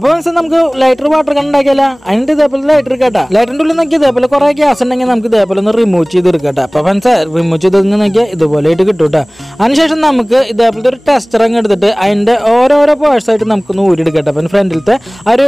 അപ്പൊ മനസ്സിൽ നമുക്ക് ലൈറ്റർ വാട്ടർ ഗൺ ഉണ്ടാക്കിയാലോ? അതിന്റെ ഇതേപോലെ ലൈറ്റർ കേട്ടാ ലൈറ്ററിന്റെ ഉള്ളിൽ നോക്കി ഇതേപോലെ കുറെ ഗ്യാസ് ഉണ്ടെങ്കിൽ നമുക്ക് ഇതേപോലെ ഒന്ന് റിമൂവ് ചെയ്ത് എടുക്കട്ടെ. അപ്പൊ ഫ്രണ്ട്സ് റിമൂവ് ചെയ്ത് നോക്കിയാൽ ഇതുപോലെ ആയിട്ട് കിട്ടും കേട്ടോ അതിനുശേഷം നമുക്ക് ഇതേപോലത്തെ ഒരു ടെസ്റ്റർ അങ്ങ് എടുത്തിട്ട് അതിന്റെ ഓരോരോ പേഴ്സ് ആയിട്ട് നമുക്കൊന്ന് ഊരിയെടുക്കട്ടെ. അപ്പം ഫ്രണ്ടിലത്തെ ആ ഒരു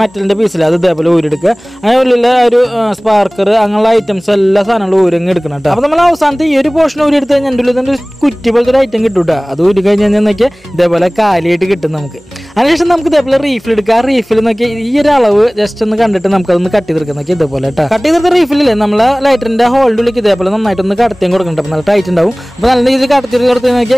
മെറ്റലിന്റെ പീസിൽ അത് ഇതേപോലെ ഊരിയെടുക്കുക. അതിന്റെ ഉള്ളിൽ ഒരു സ്പാർക്കർ അങ്ങനെയുള്ള ഐറ്റംസ് എല്ലാ സാധനങ്ങളും ഊരങ്ങ് എടുക്കണം കേട്ടോ അപ്പൊ നമ്മൾ അവസാനത്തെ ഈ ഒരു പോർഷൻ ഊരി എടുത്ത് കഴിഞ്ഞാൽ എന്റെ ഉള്ളിൽ കുറ്റി പോലത്തെ ഒരു ഐറ്റം കിട്ടും കേട്ടോ അത് ഊരി കഴിഞ്ഞ് കഴിഞ്ഞാൽ നോക്കിയാൽ ഇതേപോലെ കാലിയായിട്ട് കിട്ടും നമുക്ക്. അതിനുശേഷം നമുക്ക് ഇതേപോലെ റീഫിൽ എടുക്കുക ആ റീഫിൽ നോക്കി ഈ ഒരു അളവ് ജസ്റ്റ് ഒന്ന് കണ്ടിട്ട് നമുക്ക് അതൊന്ന് കട്ട് ചെയ്തെടുക്കാം. നോക്കി ഇതേപോലെ കേട്ടോ കട്ട് ചെയ്തെടുത്ത റീഫില്ലേ നമ്മളെ ലൈറ്ററിന്റെ ഹോൾഡ് ഉള്ളിൽ ഇതേപോലെ നന്നായിട്ട് ഒന്ന് കടത്തിയും കൊടുക്കണം നല്ല ടൈറ്റ് ഉണ്ടാവും. അപ്പോൾ നല്ല രീതിയിൽ കടത്തി കൊടുത്ത് നോക്കി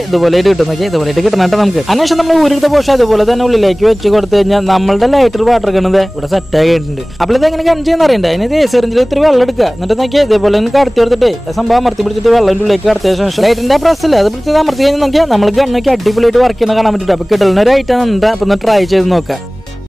ഇതുപോലെ കിട്ടും. നോക്കി ഇതുപോലെ കിട്ടണം കേട്ടോ നമുക്ക്. അതിനുശേഷം നമ്മൾ ഊരിടുത്ത പോഷൻ അതുപോലെ തന്നെ ഉള്ളിലേക്ക് വെച്ച് കൊടുത്തു കഴിഞ്ഞാൽ നമ്മളുടെ ലൈറ്റർ വാട്ടർ കണത് ഇവിടെ സെറ്റ് ആയിട്ടുണ്ട് അപ്പോൾ ഇത് എങ്ങനെ ചെയ്യുന്ന അറിയണ്ടേ. അതിന് സെറിഞ്ചിൽ ഇത്തിരി വെള്ളം എടുക്കുക. എന്നിട്ട് നോക്കി ഇതേപോലെ ഒന്ന് കടത്തി കൊടുത്തിട്ട് സംഭവം അമർത്തി പിടിച്ചിട്ട് വെള്ളം ഉള്ളിലേക്ക് കടത്തിയ ശേഷം. ലൈറ്റിന്റെ പ്രസ്സില്ല അത് പിടിച്ചത് അമർത്തി കഴിഞ്ഞാൽ നോക്കിയാൽ നമ്മൾ ഗണ്ണൊക്കെ അടിപൊളിയായിട്ട് വർക്ക് ചെയ്യുന്ന കാണാൻ പറ്റും അപ്പോൾ കിട്ടുന്ന ഒരു ഐറ്റം ഉണ്ട് ഒന്ന് ട്രൈ ചെയ്ത് നോക്കാം